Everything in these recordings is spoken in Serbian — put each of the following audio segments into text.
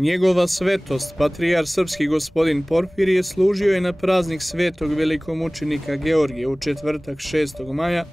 Njegova svetost, patrijar srpski gospodin Porfirije, služio je na praznik svetog velikomučenika Georgije u četvrtak 6. maja,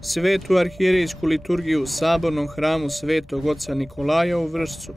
svetu arhijerejsku liturgiju u sabornom hramu svetog oca Nikolaja u Vršcu,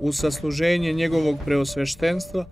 u sasluženje njegovog preosveštenstva,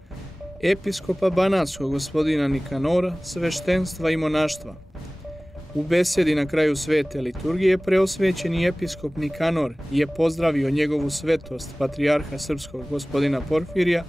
episkopa Banatskog gospodina Nikanora, sveštenstva i monaštva. U besedi na kraju svete liturgije preosvećeni episkop Nikanor je pozdravio njegovu svetost patrijarha srpskog gospodina Porfirija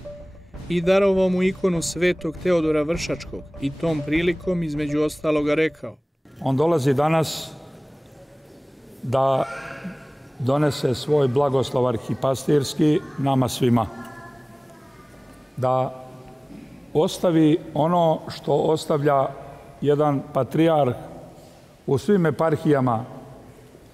i darovao mu ikonu svetog Teodora Vršačkog i tom prilikom između ostaloga rekao On dolazi danas da donese svoj blagoslov arhipastirski nama svima. Da ostavi ono što ostavlja jedan patrijarh u svim eparhijama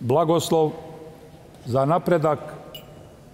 blagoslov za napredak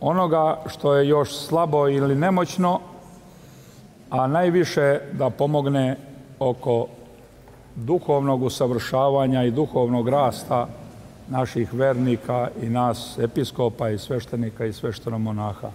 onoga što je još slabo ili nemoćno, a najviše da pomogne oko duhovnog usavršavanja i duhovnog rasta naših vernika i nas episkopa i sveštenika i sveštenomonaha.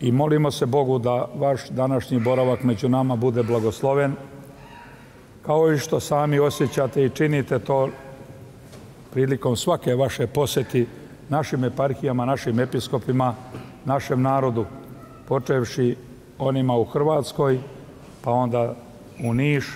I molimo se Bogu da vaš današnji boravak među nama bude blagosloven, kao i što sami osjećate i činite to prilikom svake vaše poseti našim eparhijama, našim episkopima, našem narodu, počevši onima u Hrvatskoj, pa onda u Niš,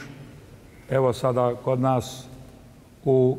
evo sada kod nas u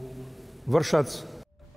Vršac.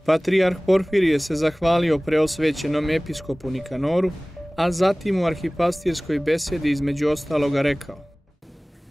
Patrijarh Porfirije se zahvalio preosvećenom episkopu Nikanoru, a zatim u arhipastirskoj besedi između ostaloga rekao.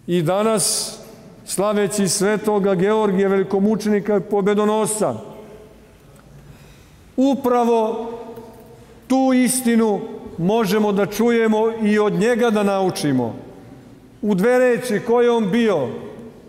I danas, slaveći svetoga Georgija, velikomučenika pobedonosa, upravo tu istinu možemo da čujemo i od njega da naučimo. U dve reči koje on bio,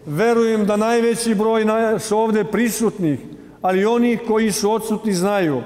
verujem da najveći broj naš ovde prisutnih, ali oni koji su odsutni znaju,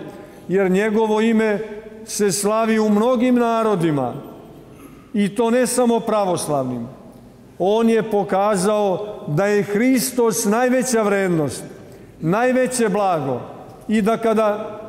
jer njegovo ime se slavi u mnogim narodima i to ne samo pravoslavnim. On je pokazao da je Hristos najveća vrednost, najveće blago i da kada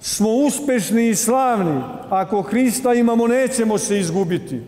smo uspešni i slavni, ako Hrista imamo, nećemo se izgubiti.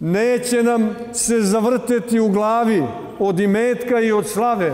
Neće nam se zavrteti u glavi od imetka i od slave,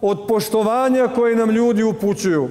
od poštovanja koje nam ljudi upućuju,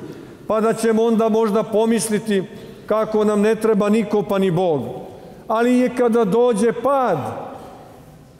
pa da ćemo onda možda pomisliti kako nam ne treba niko pa ni Bog. Ali je kada dođe pad,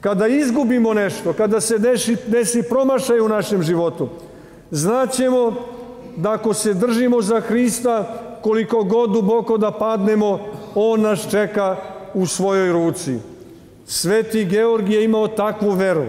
kada izgubimo nešto, kada se desi, desi promašaj u našem životu, znaćemo da ako se držimo za Hrista, koliko god duboko da padnemo, On nas čeka u svojoj ruci. Sveti Georgije imao takvu veru.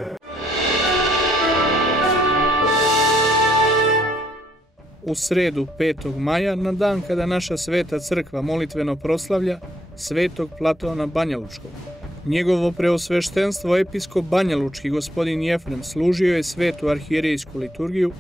U sredu 5. maja, na dan kada naša sveta crkva molitveno proslavlja svetog Platona Banjalučkog. Njegovo preosveštenstvo episkop Banjalučki gospodin Jefrem služio je svetu arhijerijsku liturgiju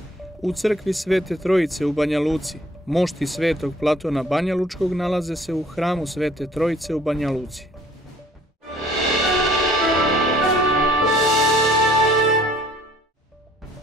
u crkvi Svete Trojice u Banja Luci. Mošti svetog Platona Banjalučkog nalaze se u hramu Svete Trojice u Banja Luci.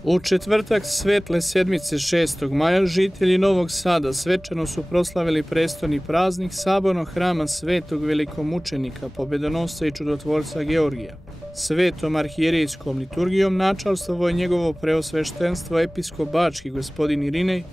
U četvrtak svetle sedmice 6. maja žitelji Novog Sada svečano su proslavili prestoni praznik sabornog hrama svetog velikomučenika, pobedonosca i čudotvorca Georgija. Svetom arhijerijskom liturgijom načalstvo je njegovo preosveštenstvo episkop Bački gospodin Irinej,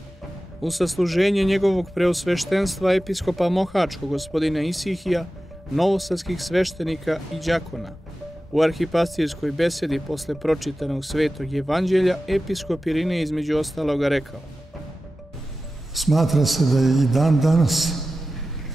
u sasluženje njegovog preosveštenstva episkopa Mohačkog gospodina Isihija, novosadskih sveštenika i đakona. U arhipastirskoj besedi posle pročitanog svetog evanđelja episkop Irine između ostaloga rekao Smatra se da je i dan danas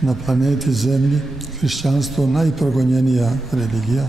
na planeti Zemlji hrišćanstvo najprogonjenija religija.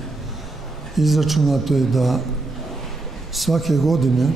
Izračunato je da svake godine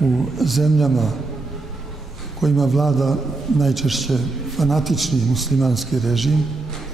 u zemljama kojima vlada najčešće fanatični muslimanski režim,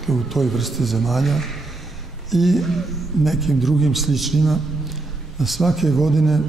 u toj vrsti zemalja, i nekim drugim sličnima, da svake godine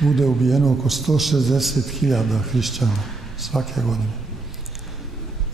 bude ubijeno oko 160.000 hrišćana svake godine.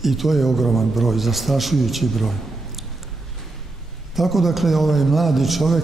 I to je ogroman broj, zastrašujući broj. Tako dakle, ovaj mladi čovek,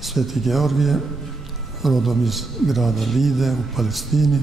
Sveti Georgije, rodom iz grada Lide u Palestini,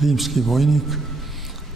rimski vojnik,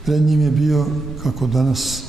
Pred njim je bio, kako danas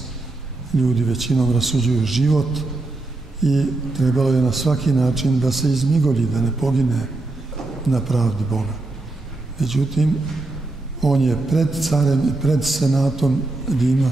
ljudi većinom rasuđuju život i trebalo je na svaki način da se izmigoli, da ne pogine na pravdi Boga. Međutim, on je pred carem i pred senatom Rima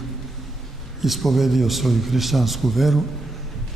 ispovedio svoju hrišćansku veru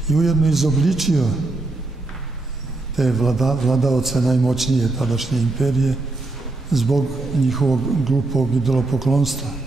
i ujedno izobličio te vlada, vladaoce najmoćnije tadašnje imperije zbog njihovog glupog idolopoklonstva.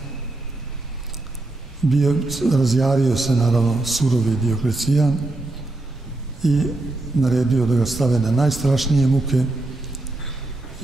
Bio, razjario se naravno surovi Dioklecijan i naredio da ga stave na najstrašnije muke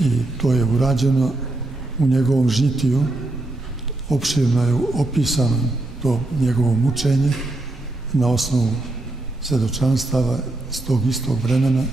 i to je urađeno u njegovom žitiju. Opširno je opisano to njegovo mučenje na osnovu svedočanstava iz tog istog vremena,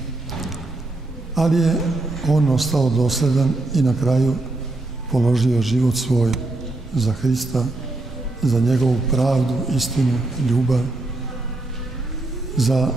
ali je on ostao dosledan i na kraju položio život svoj za Hrista, za njegovu pravdu, istinu, ljubav, za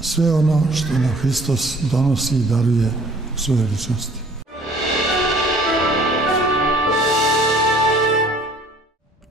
sve ono što nam Hristos donosi i daruje u svojoj ličnosti.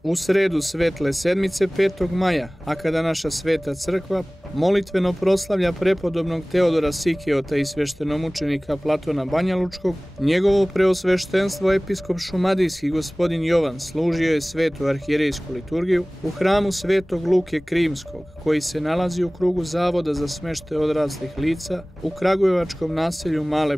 U sredu svetle sedmice 5. maja, a kada naša sveta crkva molitveno proslavlja prepodobnog Teodora Sikiota i sveštenomučenika Platona Banjalučkog, njegovo preosveštenstvo episkop Šumadijski gospodin Jovan služio je svetu arhijerejsku liturgiju u hramu svetog Luke Krimskog, koji se nalazi u krugu Zavoda za smešte odraslih lica u Kragujevačkom naselju Male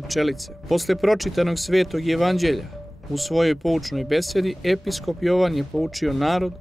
Pčelice. Posle pročitanog svetog evanđelja, U svojoj poučnoj besedi episkop Jovan je poučio narod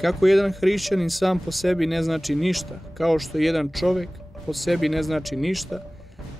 kako jedan hrišćanin sam po sebi ne znači ništa, kao što jedan čovek po sebi ne znači ništa,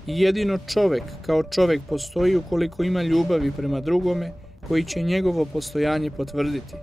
i jedino čovek kao čovek postoji ukoliko ima ljubavi prema drugome koji će njegovo postojanje potvrditi.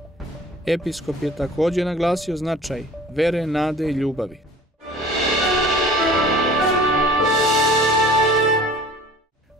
Episkop je takođe naglasio značaj vere, nade i ljubavi.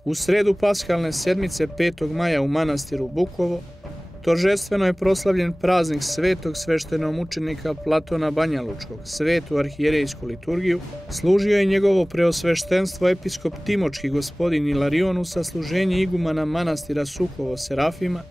U sredu paskalne sedmice 5. maja u manastiru Bukovo Tožestveno je proslavljen praznik svetog sveštenog učenika Platona Banjalučkog, svetu arhijerejsku liturgiju, služio je njegovo preosveštenstvo episkop Timočki gospodin Ilarionu sa služenje igumana manastira Sukovo Serafima,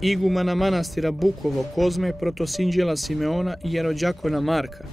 igumana manastira Bukovo Kozme, protosinđela Simeona i jerođakona Marka.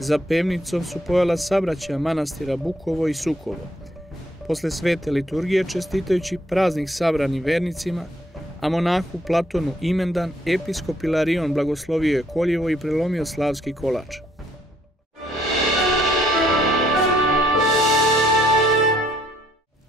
Za pevnicom su pojela sabraća manastira Bukovo i Sukovo posle svete liturgije čestitajući praznik sabranim vernicima, a monahu Platonu Imendan, episkop Ilarion blagoslovio je koljevo i prelomio slavski kolač.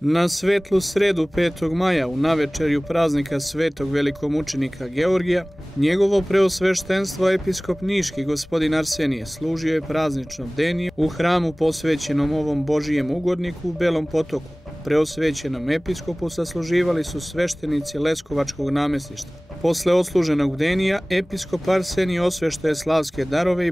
Na svetlu sredu 5. maja u navečerju praznika svetog velikomučenika Georgija, njegovo preosveštenstvo episkop Niški gospodin Arsenije služio je praznično bdenije u hramu posvećenom ovom Božijem ugodniku u Belom potoku. Preosvećenom episkopu sasluživali su sveštenici Leskovačkog namestišta. Posle odsluženog bdenija, episkop Arsenije osveštaje slavske darove i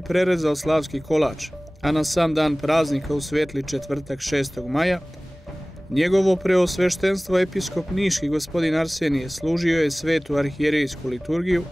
prerezao slavski kolač, a na sam dan praznika u svetli četvrtak 6. maja Njegovo preosveštenstvo episkop Niški gospodin Arsenije služio je svetu arhijerejsku liturgiju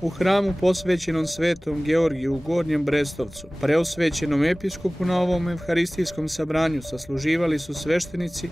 u hramu posvećenom svetom Georgiju u Gornjem Brestovcu. Preosvećenom episkopu na ovom evharistijskom sabranju sasluživali su sveštenici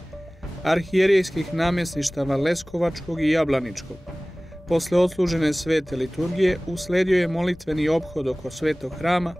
arhijerijskih namjesništava Leskovačkog i Jablaničkog. Posle odslužene svete liturgije usledio je molitveni obhod oko svetog hrama,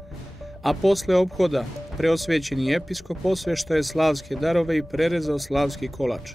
a posle obhoda preosvećeni episkop osvešta je slavske darove i prerezao slavski kolač.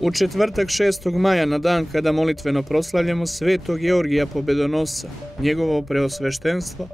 U četvrtak 6. maja, na dan kada molitveno proslavljamo svetog Georgija Pobedonosca, njegovo preosveštenstvo,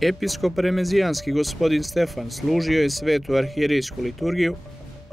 episkop remezijanski gospodin Stefan služio je svetu arhijerijsku liturgiju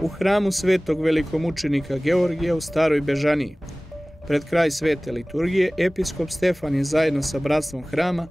u hramu svetog velikomučenika Georgija u Staroj Bežaniji, Pred kraj svete liturgije, episkop Stefan je zajedno sa bratstvom hrama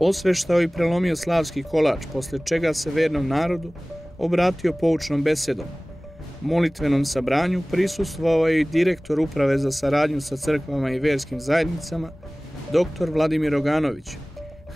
osveštao i prelomio slavski kolač, posle čega se vernom narodu obratio poučnom besedom. Molitvenom sabranju prisustvovao je i direktor uprave za saradnju sa crkvama i verskim zajednicama, dr. Vladimir Oganović,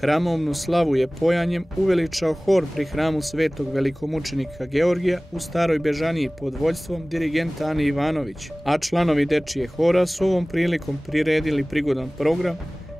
Hramovnu slavu je pojanjem uveličao hor pri hramu svetog velikomučenika Georgija u Staroj Bežaniji pod vođstvom dirigenta Ani Ivanović, a članovi dečije hora su ovom prilikom priredili prigodan program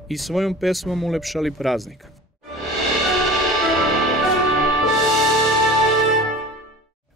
i svojom pesmom ulepšali praznik.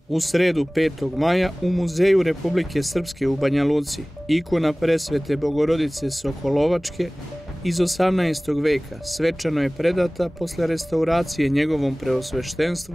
U sredu 5. maja u Muzeju Republike Srpske u Banja Luci ikona presvete Bogorodice Sokolovačke iz 18. veka svečano je predata posle restauracije njegovom preosveštenstvu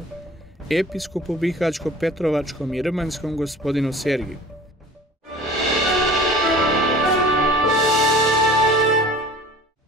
episkopu Bihaćko-Petrovačkom i Rmanskom gospodinu Sergiju.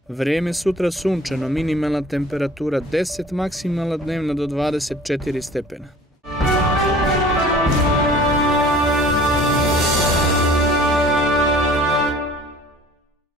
Vreme sutra sunčano, minimalna temperatura 10, maksimalna dnevna do 24 stepena.